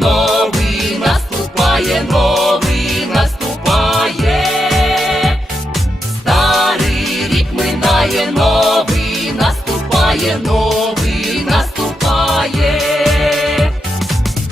новий, наступає новий, наступає, старий рік минає новий, наступає новий, наступає,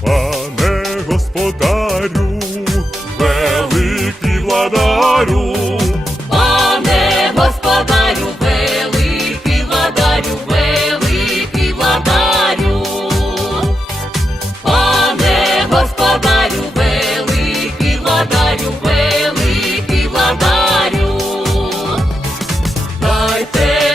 пане господарю, великий владарю.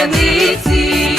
пшениці,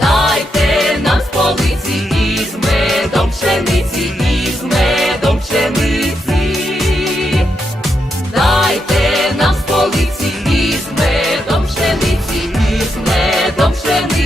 дайте нам з полиці, із медом пшениці, із медом пшениці, дайте нам з полиці, із медом пшениці, із медом пшениці.